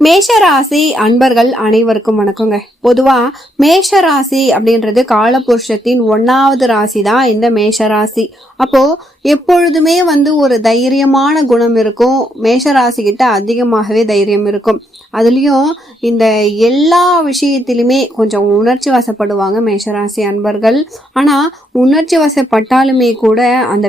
மேஷராசி அன்பர்கள் அனைவருக்கும் வணக்கங்க. பொதுவா மேஷராசி அப்படின்றது காலபுருஷத்தின் ஒன்னாவது ராசி தான் இந்த மேஷராசி. அப்போ எப்பொழுதுமே வந்து ஒரு தைரியமான குணம் இருக்கும். மேஷராசி கிட்ட அதிகமாகவே தைரியம் இருக்கும். அதுலயும் இந்த எல்லா விஷயத்திலுமே கொஞ்சம் உணர்ச்சி வசப்படுவாங்க மேஷராசி அன்பர்கள். ஆனா உணர்ச்சி வசப்பட்டாலுமே கூட அந்த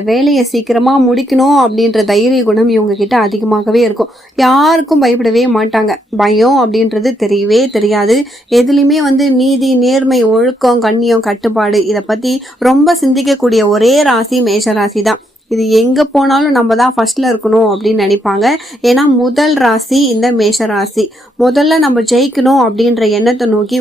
வேலையை சீக்கிரமா முடிக்கணும் அப்படின்ற தைரிய குணம் இவங்க கிட்ட அதிகமாகவே இருக்கும். யாருக்கும் பயப்படவே மாட்டாங்க. பயம் அப்படின்றது தெரியவே தெரியாது. எதுலேயுமே வந்து நீதி நேர்மை ஒழுக்கம் கண்ணியம் கட்டுப்பாடு இதை பற்றி ரொம்ப சிந்திக்கக்கூடிய ஒரே ராசி மேஷ ராசி தான். இது எங்கே போனாலும் நம்ம தான் ஃபர்ஸ்ட்ல இருக்கணும் அப்படின்னு நினைப்பாங்க. ஏன்னா முதல் ராசி இந்த மேஷ ராசி. முதல்ல நம்ம ஜெயிக்கணும் அப்படின்ற எண்ணத்தை நோக்கி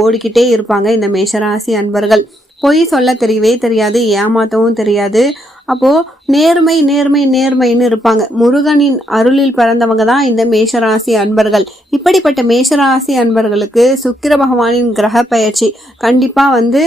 ஓடிக்கிட்டே இருப்பாங்க இந்த மேஷராசி அன்பர்கள். பொய் சொல்ல தெரியவே தெரியாது ஏமாத்தவும் தெரியாது. அப்போது நேர்மை நேர்மை நேர்மைன்னு இருப்பாங்க. முருகனின் அருளில் பிறந்தவங்க தான் இந்த மேஷராசி அன்பர்கள். இப்படிப்பட்ட மேஷராசி அன்பர்களுக்கு சுக்கிர பகவானின் கிரக பயிற்சி கண்டிப்பாக வந்து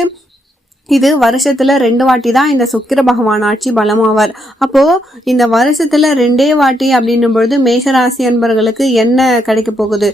இது வருஷத்துல ரெண்டு வாட்டி தான் இந்த சுக்கிர பகவான் ஆட்சி பலமாவார். அப்போ இந்த வருஷத்துல ரெண்டே வாட்டி அப்படின்னும் பொழுது மேஷராசி அன்பர்களுக்கு என்ன கிடைக்க போகுது?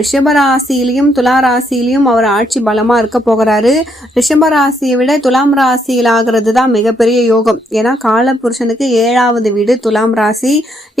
ரிஷபராசிலையும் துலா ராசியிலையும் அவர் ஆட்சி பலமா இருக்க போகிறாரு. ரிஷபராசியை விட துலாம் ராசியில் ஆகிறது தான் மிகப்பெரிய யோகம். ஏன்னா கால புருஷனுக்கு ஏழாவது வீடு துலாம் ராசி.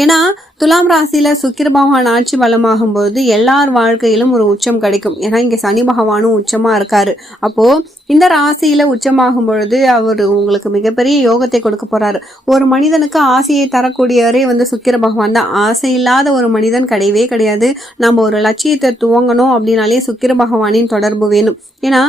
ஏன்னா துலாம் ராசியில சுக்கிர பகவான் ஆட்சி பலமாகும் போது எல்லார் வாழ்க்கையிலும் ஒரு உச்சம் கிடைக்கும். ஏன்னா இங்க சனி பகவானும் உச்சமா இருக்காரு. அப்போ இந்த ராசியில உச்சமாகும் பொழுது அவர் உங்களுக்கு மிகப்பெரிய யோகத்தை கொடுக்க போறாரு. ஒரு மனிதனுக்கு ஆசையை தரக்கூடியவரே வந்து சுக்கிர பகவான் தான். ஆசை இல்லாத ஒரு மனிதன் கிடையவே கிடையாது. நம்ம ஒரு லட்சியத்தை துவங்கணும் அப்படின்னாலே சுக்கிர பகவானின் தொடர்பு வேணும். ஏன்னா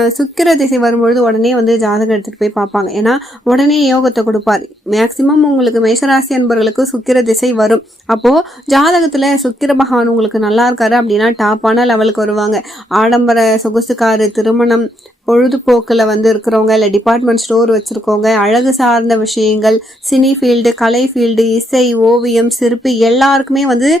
சுக்கிர திசை வரும்பொழுது உடனே வந்து ஜாதகம் எடுத்துட்டு போய் பார்ப்பாங்க. ஏன்னா உடனே யோகத்தை கொடுப்பார். மேக்சிமம் உங்களுக்கு மேஷராசி அன்பர்களுக்கு சுக்கிர திசை வரும். அப்போ ஜாதகத்தில் சுக்கிர பகவான் உங்களுக்கு நல்லா இருக்காரு அப்படின்னா டாப்பான லெவலுக்கு வருவாங்க. ஆடம்பர சொகுசுக்காரு திருமணம் பொழுதுபோக்கில் வந்து இருக்கிறவங்க இல்லை டிபார்ட்மெண்ட் ஸ்டோர் வச்சுருக்கவங்க அழகு சார்ந்த விஷயங்கள் சினி ஃபீல்டு கலை ஃபீல்டு இசை ஓவியம் சிற்பி எல்லாருக்குமே வந்து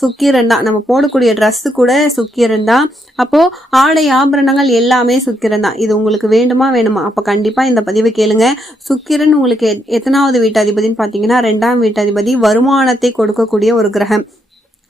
சுக்கிரன் தான். நம்ம போடக்கூடிய ட்ரெஸ்ஸு கூட சுக்கிரன் தான். அப்போது ஆடை ஆபரணங்கள் எல்லாமே சுக்கிரன் தான். இது உங்களுக்கு வேண்டுமா வேணுமா? அப்போ கண்டிப்பாக இந்த பதிவை கேளுங்க. சுக்கிரன் உங்களுக்கு எத்- எத்தனாவது வீட்டாதிபதின்னு பார்த்தீங்கன்னா ரெண்டாம் வீட்டாதிபதி வருமானத்தை கொடுக்கக்கூடிய ஒரு கிரகம்.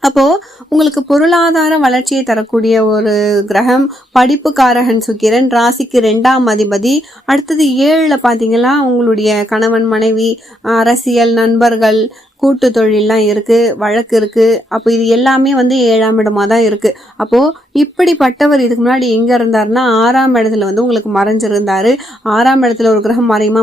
அப்போ உங்களுக்கு பொருளாதார வளர்ச்சியை தரக்கூடிய ஒரு கிரகம் படிப்புக்காரகன் சுக்கிரன் ராசிக்கு ரெண்டாம் அதிபதி. அடுத்தது ஏழுல பாத்தீங்கன்னா உங்களுடைய கணவன் மனைவி அரசியல் நண்பர்கள் கூட்டு தொழிலெலாம் இருக்குது வழக்கு இருக்குது அப்போ இது எல்லாமே வந்து ஏழாம் இடமாக தான் இருக்குது அப்போது இப்படிப்பட்டவர் இதுக்கு முன்னாடி எங்கே இருந்தாருன்னா ஆறாம் இடத்துல வந்து உங்களுக்கு மறைஞ்சிருந்தார். ஆறாம் இடத்துல ஒரு கிரகம் மறையுமா?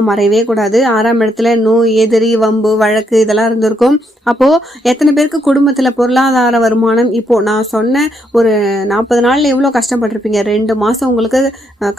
மறையவே கூடாது. ஆறாம் இடத்துல நோய் எதிரி வம்பு வழக்கு இதெல்லாம் இருந்திருக்கும். அப்போது எத்தனை பேருக்கு குடும்பத்தில் பொருளாதார வருமானம்? இப்போது நான் சொன்ன ஒரு நாற்பது நாளில் எவ்வளோ கஷ்டப்பட்டிருப்பீங்க? ரெண்டு மாதம் உங்களுக்கு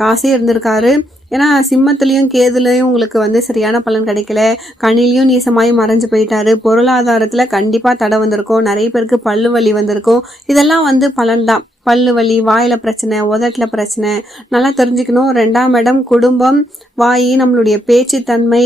காசே இருந்திருக்காரு. ஏன்னா சிம்மத்துலேயும் கேதுலையும் உங்களுக்கு வந்து சரியான பலன் கிடைக்கல. கண்ணிலையும் நீசமாயி மறைஞ்சு போயிட்டாரு. பொருளாதாரத்தில் கண்டிப்பாக தடை வந்திருக்கும். நிறைய பேருக்கு பல்லு வலி வந்திருக்கும். இதெல்லாம் வந்து பலன் தான். பல்லு வலி வாயில் பிரச்சனை உதட்டில் பிரச்சனை. நல்லா தெரிஞ்சுக்கணும். ரெண்டாம் இடம் குடும்பம். வாய் நம்மளுடைய பேச்சுத்தன்மை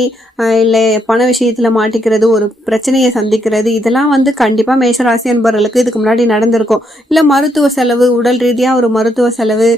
இல்லை பண விஷயத்தில் மாட்டிக்கிறது ஒரு பிரச்சனையை சந்திக்கிறது. இதெல்லாம் வந்து கண்டிப்பாக மேஷராசி என்பவர்களுக்கு இதுக்கு முன்னாடி நடந்திருக்கும். இல்லை மருத்துவ செலவு உடல் ரீதியாக ஒரு மருத்துவ செலவு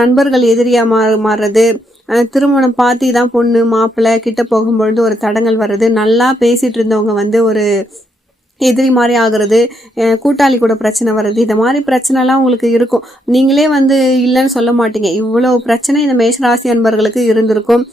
நண்பர்கள் எதிரியாக மா மாறுறது திருமணம் பார்த்து தான் பொண்ணு மாப்பிள்ளை கிட்ட போகும்பொழுது ஒரு தடங்கள் வருது நல்லா பேசிகிட்டு இருந்தவங்க வந்து ஒரு எதிரி மாதிரி ஆகிறது கூட்டாளி கூட பிரச்சனை வருது இந்த மாதிரி பிரச்சனைலாம் உங்களுக்கு இருக்கும். நீங்களே வந்து இல்லைன்னு சொல்ல மாட்டீங்க. இவ்வளோ பிரச்சனை இந்த மேஷராசி அன்பர்களுக்கு இருந்திருக்கும்.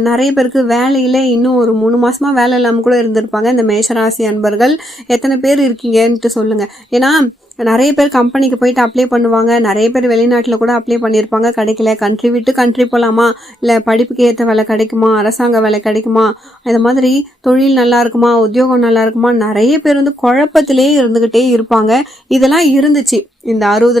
நிறைய பேருக்கு வேலையிலே இன்னும் ஒரு மூணு மாதமாக வேலை இல்லாமல் கூட இருந்திருப்பாங்க இந்த மேஷராசி அன்பர்கள். எத்தனை பேர் இருக்கீங்கன்ட்டு சொல்லுங்கள் ஏன்னா நிறைய பேர் கம்பெனிக்கு போயிட்டு அப்ளை பண்ணுவாங்க. நிறைய பேர் வெளிநாட்டில் கூட அப்ளை பண்ணியிருப்பாங்க கிடைக்கல. கண்ட்ரி விட்டு கண்ட்ரி போகலாமா இல்லை படிப்புக்கு ஏற்ற வேலை கிடைக்குமா? அரசாங்க வேலை கிடைக்குமா? இந்த மாதிரி தொழில் நல்லா இருக்குமா? உத்தியோகம் நல்லா இருக்குமா? நிறைய பேர் வந்து குழப்பத்திலே இருந்துக்கிட்டே இருப்பாங்க. இதெல்லாம் இருந்துச்சு. இந்த அறுபது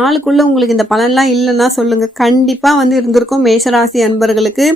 நாளுக்குள்ள உங்களுக்கு இந்த பலன்லாம் இல்லைன்னா சொல்லுங்க. கண்டிப்பா வந்து இருந்திருக்கும் மேஷராசி அன்பர்களுக்கு.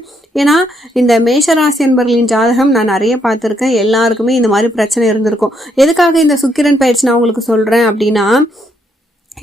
ஏன்னா இந்த மேஷராசி அன்பர்களின் ஜாதகம் நான் நிறைய பார்த்துருக்கேன். எல்லாருக்குமே இந்த மாதிரி பிரச்சனை இருந்திருக்கும். எதுக்காக இந்த சுக்கிரன் பயிற்சி நான் உங்களுக்கு சொல்றேன் அப்படின்னா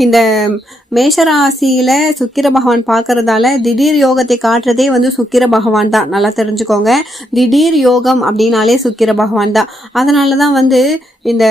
இந்த மேஷராசியில் சுக்கிர பகவான் பார்க்கறதால திடீர் யோகத்தை காட்டுறதே வந்து சுக்கிர பகவான் தான். நல்லா தெரிஞ்சுக்கோங்க. திடீர் யோகம் அப்படின்னாலே சுக்கிர பகவான் தான். அதனால தான் வந்து இந்த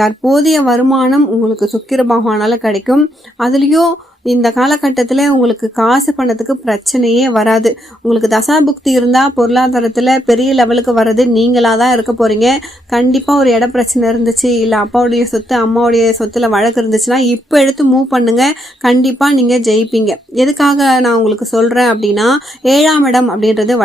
தற்போதைய வருமானம் உங்களுக்கு சுக்கிர பகவானால கிடைக்கும். அதுலேயும் இந்த காலகட்டத்தில் உங்களுக்கு காசு பண்ணதுக்கு பிரச்சனையே வராது. உங்களுக்கு தசாபுக்தி இருந்தால் பொருளாதாரத்தில் பெரிய லெவலுக்கு வர்றது நீங்களாக தான் இருக்க போகிறீங்க கண்டிப்பாக ஒரு இட பிரச்சனை இருந்துச்சு இல்லை அப்பாவுடைய சொத்து அம்மாவுடைய சொத்துல வழக்கு இருந்துச்சுன்னா இப்போ எடுத்து மூவ் பண்ணுங்கள் கண்டிப்பாக நீங்கள் ஜெயிப்பீங்க. எதுக்காக நான் உங்களுக்கு சொல்கிறேன் அப்படின்னா ஏழாம் இடம் அப்படின்றது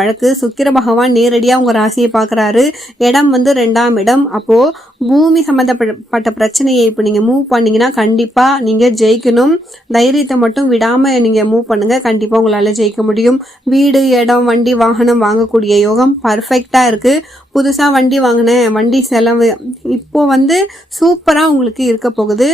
வழக்கு. சுக்கிர பகவான் நேரடியாக உங்கள் ராசியை பார்க்குறாரு இடம் வந்து ரெண்டாம் இடம். அப்போது பூமி பூமி சம்மந்தப்பட்ட பிரச்சனையை இப்போ நீங்கள் மூவ் பண்ணீங்கன்னா கண்டிப்பாக நீங்கள் ஜெயிக்கணும். தைரியத்தை மட்டும் விடாமல் நீங்கள் மூவ் பண்ணுங்கள் கண்டிப்பாக உங்களால் ஜெயிக்க முடியும். வீடு இடம் வண்டி வாகனம் வாங்கக்கூடிய யோகம் பர்ஃபெக்டாக இருக்குது புதுசாக வண்டி வாங்கினேன் வண்டி செலவு இப்போ வந்து சூப்பராக உங்களுக்கு இருக்க போகுது.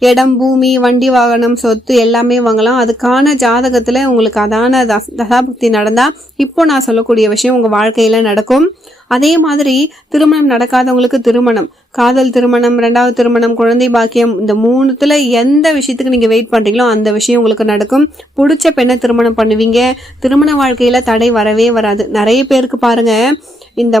இடம் பூமி வண்டி வாகனம் சொத்து எல்லாமே வாங்கலாம். அதுக்கான ஜாதகத்தில் உங்களுக்கு அதான தசாபக்தி நடந்தால் இப்போ நான் சொல்லக்கூடிய விஷயம் உங்கள் வாழ்க்கையில் நடக்கும். அதே மாதிரி திருமணம் நடக்காதவங்களுக்கு திருமணம். காதல் திருமணம் ரெண்டாவது திருமணம் குழந்தை பாக்கியம் இந்த மூணுத்துல எந்த விஷயத்துக்கு நீங்க வெயிட் பண்றீங்களோ அந்த விஷயம் உங்களுக்கு நடக்கும். பிடிச்ச பெண்ணை திருமணம் பண்ணுவீங்க. திருமண வாழ்க்கையில தடை வரவே வராது. நிறைய பேருக்கு பாருங்க இந்த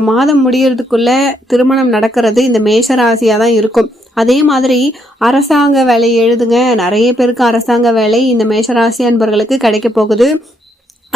மாதம் முடியறதுக்குள்ள திருமணம் நடக்கிறது இந்த மேஷ ராசியா தான் இருக்கும். அதே மாதிரி அரசாங்க வேலை எழுதுங்க. நிறைய பேருக்கு அரசாங்க வேலை இந்த மேஷராசி அன்பர்களுக்கு கிடைக்க போகுது.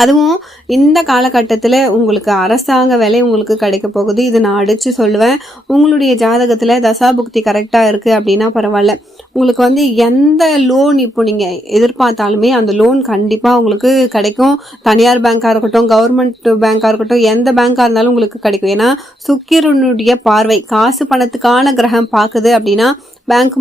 அதுவும் இந்த காலகட்டத்தில் உங்களுக்கு அரசாங்க வேலை உங்களுக்கு கிடைக்க போகுது. இது நான் அடித்து சொல்லுவேன். உங்களுடைய ஜாதகத்தில் தசாபுக்தி கரெக்டாக இருக்குது அப்படின்னா பரவாயில்ல. உங்களுக்கு வந்து எந்த லோன் இப்போ நீங்கள் எதிர்பார்த்தாலுமே அந்த லோன் கண்டிப்பாக உங்களுக்கு கிடைக்கும். தனியார் பேங்காக இருக்கட்டும் கவர்மெண்ட் பேங்காக இருக்கட்டும் எந்த பேங்காக இருந்தாலும் உங்களுக்கு கிடைக்கும். ஏன்னா சுக்கிரனுடைய பார்வை காசு பணத்துக்கான கிரகம் பார்க்குது அப்படின்னா பேங்க்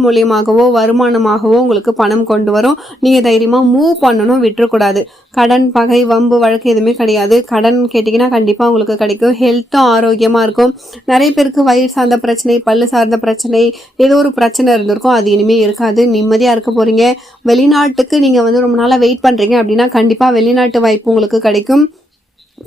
மூலியமாகவோ வருமானமாகவோ உங்களுக்கு பணம் கொண்டு வரும். நீங்கள் தைரியமாக மூவ் பண்ணணும் விட்டுறக்கூடாது. கடன் பகை வம்பு வழக்கு எதுவுமே கிடையாது. கடன் கேட்டிங்கன்னா கண்டிப்பாக உங்களுக்கு கிடைக்கும். ஹெல்த்தும் ஆரோக்கியமாக இருக்கும். நிறைய பேருக்கு வயிறு சார்ந்த பிரச்சனை பல்லு சார்ந்த பிரச்சனை ஏதோ ஒரு பிரச்சனை இருந்திருக்கும். அது இனிமேல் இருக்காது. நிம்மதியாக இருக்க போகிறீங்க வெளிநாட்டுக்கு நீங்கள் வந்து ரொம்ப நாளாக வெயிட் பண்ணுறீங்க அப்படின்னா கண்டிப்பாக வெளிநாட்டு வாய்ப்பு உங்களுக்கு கிடைக்கும்.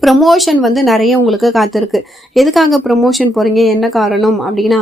ப்ரமோஷன் வந்து நிறைய உங்களுக்கு காத்திருக்கு. எதுக்காக ப்ரமோஷன் போகிறீங்க என்ன காரணம்? அப்படின்னா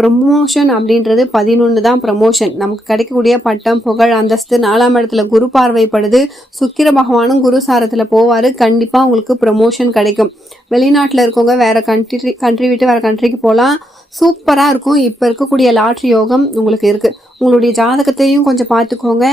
ப்ரமோஷன் அப்படின்றது பதினொன்று தான் ப்ரொமோஷன் நமக்கு கிடைக்கக்கூடிய பட்டம் புகழ் அந்தஸ்து நாலாம் இடத்துல குரு பார்வைப்படுது. சுக்கிர பகவானும் குரு சாரத்தில் போவார். கண்டிப்பாக உங்களுக்கு ப்ரொமோஷன் கிடைக்கும். வெளிநாட்டில் இருக்கவங்க வேறு கண்ட்ரி கண்ட்ரி விட்டு வேறு கண்ட்ரிக்கு போகலாம் சூப்பராக இருக்கும். இப்போ இருக்கக்கூடிய லாட்ரி யோகம் உங்களுக்கு இருக்குது உங்களுடைய ஜாதகத்தையும் கொஞ்சம் பார்த்துக்கோங்க.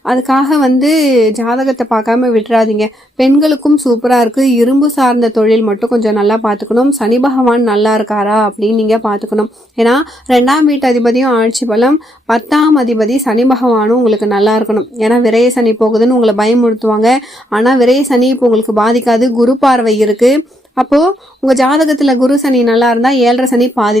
அதுக்காக வந்து ஜாதகத்தை பார்க்காம விட்டுறாதீங்க. பெண்களுக்கும் சூப்பராக இருக்குது இரும்பு சார்ந்த தொழில் மட்டும் கொஞ்சம் நல்லா பார்த்துக்கணும். சனி பகவான் நல்லா இருக்காரா அப்படின்னு நீங்கள் பார்த்துக்கணும். ஏன்னா ரெண்டாம் வீட்டு அதிபதியும் ஆட்சி பலம் பத்தாம் அதிபதி சனி பகவானும் உங்களுக்கு நல்லா இருக்கணும். ஏன்னா விரைய சனி போகுதுன்னு உங்களை பயமுறுத்துவாங்க. ஆனால் விரைய சனி இப்போ உங்களுக்கு பாதிக்காது. குரு பார்வை இருக்குது அப்போது உங்கள் ஜாதகத்தில் குரு சனி நல்லா இருந்தால் ஏழரை சனி பாதி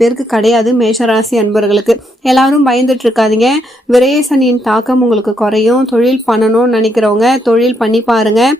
பேருக்கு கிடையாது மேஷராசி அன்பர்களுக்கு. எல்லாரும் பயந்துட்டு இருக்காதீங்க விரைய சனியின் தாக்கம் உங்களுக்கு குறையும். தொழில் பண்ணணும்னு நினைக்கிறவங்க தொழில் பண்ணி பாருங்கள்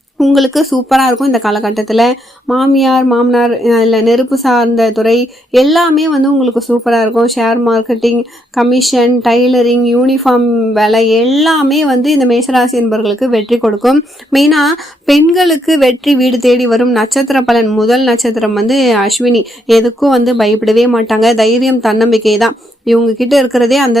உங்களுக்கு சூப்பராக இருக்கும் இந்த காலகட்டத்தில். மாமியார் மாமனார் இல்லை நெருப்பு சார்ந்த துறை எல்லாமே வந்து உங்களுக்கு சூப்பராக இருக்கும். Share marketing commission tailoring uniform வேலை எல்லாமே வந்து இந்த மேசராசி என்பவர்களுக்கு வெற்றி கொடுக்கும். மெயினாக பெண்களுக்கு வெற்றி வீடு தேடி வரும் நட்சத்திர பலன் முதல் நட்சத்திரம் வந்து அஸ்வினி. எதுக்கும் வந்து பயப்படவே மாட்டாங்க. தைரியம் தன்னம்பிக்கை தான் இவங்க கிட்ட இருக்கிறதே அந்த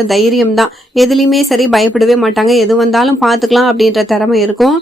தைரியம் தான். எதுலேயுமே சரி பயப்படவே மாட்டாங்க. எது வந்தாலும் பார்த்துக்கலாம் அப்படின்ற திறமை இருக்கும்.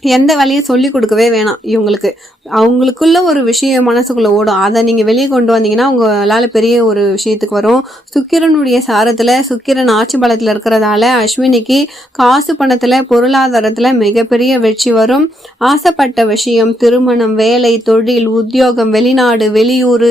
எந்த வேலையும் சொல்லி கொடுக்கவே வேணாம் இவங்களுக்கு. அவங்களுக்குள்ள ஒரு விஷயம் மனசுக்குள்ளே ஓடும். அதை நீங்கள் வெளியே கொண்டு வந்தீங்கன்னா உங்களால் பெரிய ஒரு விஷயத்துக்கு வரும். சுக்கிரனுடைய சாரத்தில் சுக்கிரன் ஆட்சி பலத்தில் இருக்கிறதால அஸ்வினிக்கு காசு பணத்தில் பொருளாதாரத்தில் மிகப்பெரிய வெற்றி வரும். ஆசைப்பட்ட விஷயம் திருமணம் வேலை தொழில் உத்தியோகம் வெளிநாடு வெளியூர்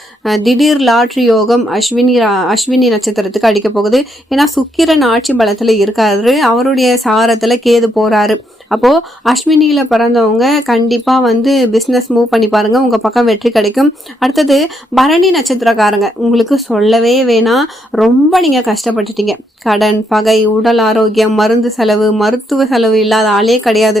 திடீர் லாட்ரி யோகம் அஸ்வினி அஸ்வினி நட்சத்திரத்துக்கு அடிக்க போகுது. ஏன்னா சுக்கிரன் ஆட்சி பலத்தில் இருக்காரு. அவருடைய சாரத்தில் கேது போகிறாரு அப்போது அஸ்வினியில் பிறந்தவங்க கண்டிப்பாக வந்து பிஸ்னஸ் மூவ் பண்ணி பாருங்கள் உங்கள் பக்கம் வெற்றி கிடைக்கும். அடுத்தது பரணி நட்சத்திரக்காரங்க. உங்களுக்கு சொல்லவே வேணாம். ரொம்ப நீங்கள் கஷ்டப்பட்டுட்டீங்க. கடன் பகை உடல் ஆரோக்கியம் மருந்து செலவு மருத்துவ செலவு இல்லாத ஆளே கிடையாது.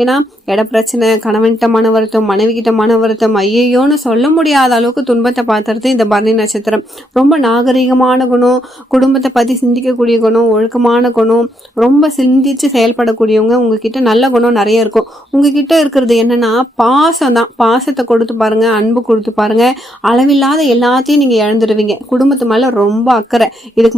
ஏன்னா இட பிரச்சனை கணவன்கிட்ட மன வருத்தம் மனைவி கிட்ட மன வருத்தம் ஐயோன்னு சொல்ல முடியாத அளவுக்கு துன்பத்தை பார்த்துறது இந்த பரணி நட்சத்திரம். ரொம்ப நாகரிகமான குணம் குடும்பத்தை பற்றி சிந்திக்கக்கூடிய குணம் ஒழுக்கமான குணம் ரொம்ப சிந்திச்சு செயல்படக்கூடியவங்க உங்ககிட்ட நல்ல குணம் நிறைய இருக்கும். உங்ககிட்ட இருக்கிறது என்னன்னா பாசம் தான் பாசத்தை கொடுத்து பாருங்க அன்பு கொடுத்து பாருங்க. அளவில்லாத எல்லாத்தையும் நீங்க இழந்துடுவீங்க குடும்பத்து மேல ரொம்ப அக்கறை. இதுக்கு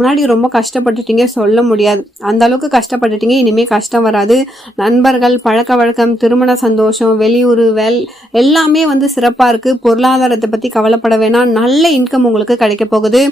முன்னாடி ரொம்ப கஷ்டப்பட்டுட்டீங்க சொல்ல முடியாது. அந்த அளவுக்கு கஷ்டப்பட்டுட்டீங்க இனிமே கஷ்டம் வராது. நண்பர்கள் பழக்க வழக்கம் திருமண சந்தோஷம் வெளியூர் வெல் எல்லாமே வந்து சிறப்பா இருக்கு. பொருளாதாரத்தை பத்தி கவலைப்பட வேணாம். நல்ல இன்கம் உங்களுக்கு கிடைக்க போகுது.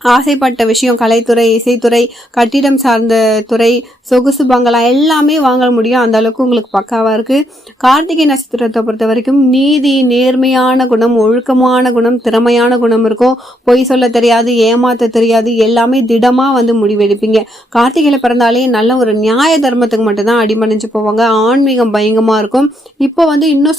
ஆசைப்பட்ட விஷயம் கலைத்துறை இசைத்துறை கட்டிடம் சார்ந்த துறை சொகுசு பங்களா எல்லாமே வாங்க முடியும். அந்த அளவுக்கு உங்களுக்கு பக்காவாக இருக்குது கார்த்திகை நட்சத்திரத்தை பொறுத்த வரைக்கும் நீதி நேர்மையான குணம் ஒழுக்கமான குணம் திறமையான குணம் இருக்கும். பொய் சொல்ல தெரியாது ஏமாத்த தெரியாது எல்லாமே திடமாக வந்து முடிவெடுப்பீங்க. கார்த்திகையில் பிறந்தாலே நல்ல ஒரு நியாய தர்மத்துக்கு மட்டும்தான் அடிமணிஞ்சு போவாங்க. ஆன்மீகம் பயங்கமாக இருக்கும். இப்போ வந்து இன்னும்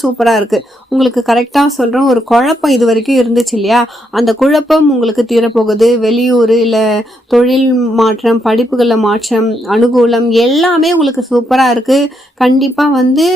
சூப்பராக இருக்குது உங்களுக்கு கரெக்டாக சொல்கிறோம் ஒரு குழப்பம் இது வரைக்கும் இருந்துச்சு இல்லையா? அந்த குழப்பம் உங்களுக்கு தீரப்போகுது. வெளியூர் இல்லை தொழில் மாற்றம் படிப்புகளில் மாற்றம் அனுகூலம் எல்லாமே உங்களுக்கு சூப்பராக இருக்குது கண்டிப்பாக வந்து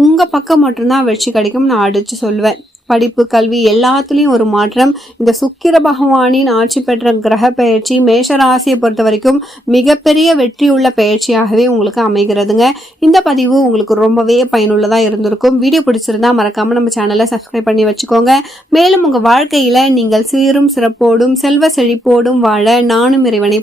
உங்கள் பக்கம் மட்டும்தான் வெற்றி கிடைக்கும் நான் அடித்து சொல்லுவேன். படிப்பு கல்வி எல்லாத்துலேயும் ஒரு மாற்றம். இந்த சுக்கிர பகவானின் ஆட்சி பெற்ற கிரக பயிற்சி மேஷராசியை பொறுத்த வரைக்கும் மிகப்பெரிய வெற்றியுள்ள பயிற்சியாகவே உங்களுக்கு அமைகிறதுங்க. இந்த பதிவு உங்களுக்கு ரொம்பவே பயனுள்ளதாக இருந்திருக்கும். வீடியோ பிடிச்சிருந்தா மறக்காமல் நம்ம சேனலை சப்ஸ்கிரைப் பண்ணி வச்சுக்கோங்க. மேலும் உங்கள் வாழ்க்கையில் நீங்கள் சீரும் சிறப்போடும் செல்வ செழிப்போடும் வாழ நானும் இறைவனை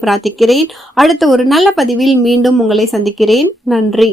பிரார்த்திக்கிறேன். அடுத்த ஒரு நல்ல பதிவில் மீண்டும் உங்களை சந்திக்கிறேன். நன்றி.